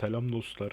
Selam dostlar.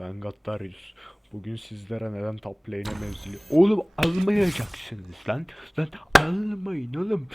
Ben Gattarius. Bugün sizlere neden top lane'e mevzili... Oğlum almayacaksınız lan. Lan almayın oğlum.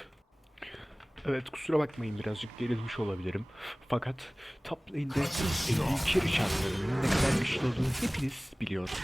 Evet kusura bakmayın birazcık gerilmiş olabilirim. Fakat top lane'de 52 Richard'ların ne kadar güçlü olduğunu hepiniz biliyorsunuz.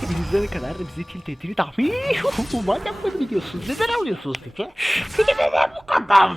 Hepiniz ne kadar da bizi tilt ettiğini tahmin Madem bunu biliyorsunuz neden alıyorsunuz peki? Peki neden bu kadar?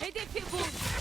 Hedefi bul.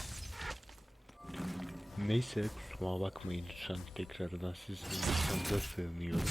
Neyse kusuruma bakmayın lütfen tekrardan siz insanıza sığınıyorum.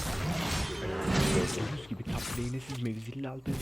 Ee, gördüğünüz gibi top lane'e siz mevzilli aldığınız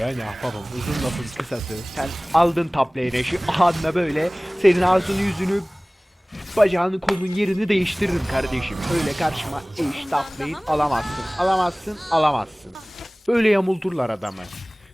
Yani ahbabım uzun lafın kısası sen aldın top lane'e şu anla böyle senin ağzını yüzünü bacağını kolun yerini değiştiririm kardeşim. Öyle karşıma eş top lane alamazsın alamazsın alamazsın. Böyle yamulturlar adamı.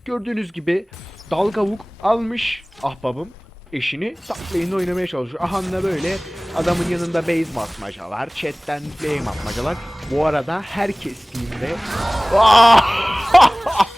Gördüğünüz gibi dalgavuk almış ahbabım eşini lane'de oynamaya çalışıyor. Ahanla böyle adamın yanında base basmacalar, chatten flame atmacalar. Bu arada her kestiğimde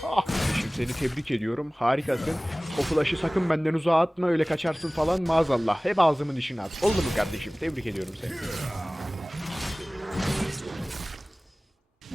Kardeşim seni tebrik ediyorum. Harikasın. O flash'ı sakın benden uzağa atma öyle kaçarsın falan maazallah. Hep ağzımın dişine at. Oldu mu kardeşim? Tebrik ediyorum seni.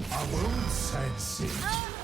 I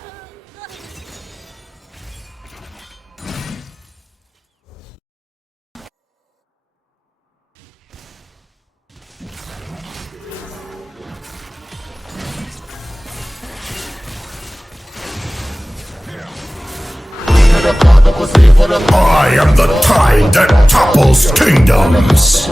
am the tide that topples kingdoms.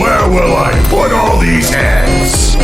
Where will I put all these heads?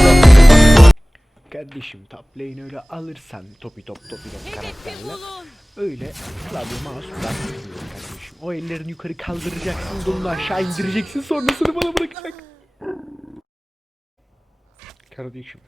Kardeşim top lane öyle alırsan topi top topi top karakterle öyle klavye mouse bırakmıyor kardeşim. O ellerini yukarı kaldıracaksın, donunu aşağı indireceksin sonrasını bana bırakacak. Kardeşim.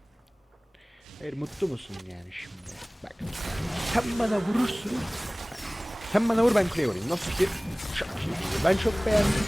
Hayır mutlu musun yani şimdi? Bak. Sen bana vurursun. Sen bana vur ben kuleye vurayım. Nasıl ki? Ben çok beğendim.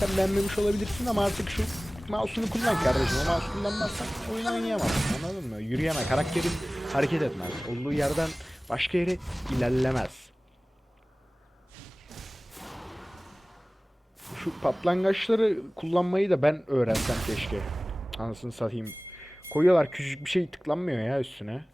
Sen beğenmemiş olabilirsin ama artık şu mouse'unu kullan kardeşim. O mouse kullanmazsan oyun oynayamazsın anladın mı? Yürüyemez. Karakterin hareket etmez. Olduğu yerden başka yere ilerlemez. Şu patlangaçları kullanmayı da ben öğrensem keşke. Anasını satayım. Koyuyorlar küçücük bir şey tıklanmıyor ya üstüne.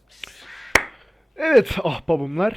Evet ahbabımlar.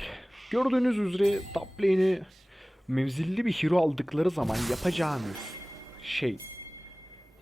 Gördüğünüz üzere top mevzilli bir hero aldıkları zaman yapacağınız şey.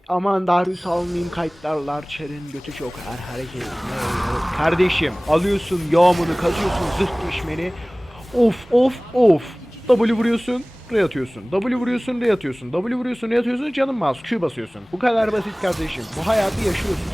Aman Darius almayayım kayıtlarlar çerin götü çok her hareket Kardeşim alıyorsun yağmunu kazıyorsun zırh düşmeni. Of of of. W vuruyorsun R atıyorsun. W vuruyorsun R atıyorsun. W vuruyorsun R atıyorsun canın mouse Q basıyorsun. Bu kadar basit kardeşim. Bu hayatı yaşıyorsun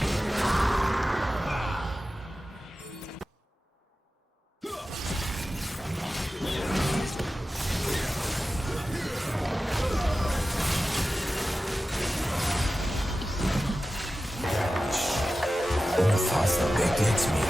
Fazla bekletmeyin.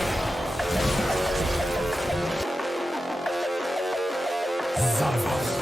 Zavallı.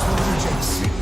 Söyleyeceksin.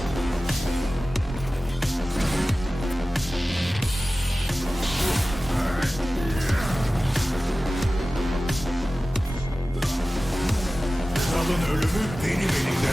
Kralın ölümü benim elimden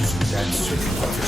Yüzünden sürüp atacak.